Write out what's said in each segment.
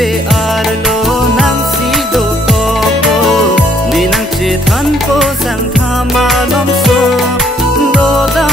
pe arlo nang si do kopo ni nang che than po sang tha ma nom so do da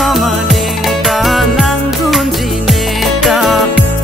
ta nang dun ji ne ta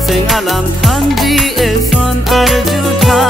seng alam than ji e son ar tha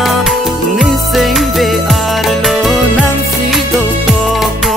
ni seng pe arlo nang si do kopo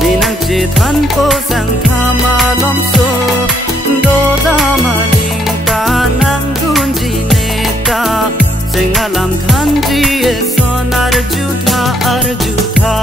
ni nang che than po চেঙালাম ধান দিয়ে সোনার জুধা আর জুধা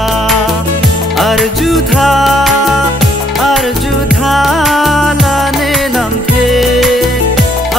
আর জুধা আর জুধা লানেলাম থে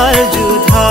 আর জুধা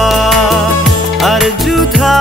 আর জুধা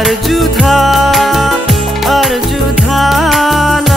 arju tha arju tha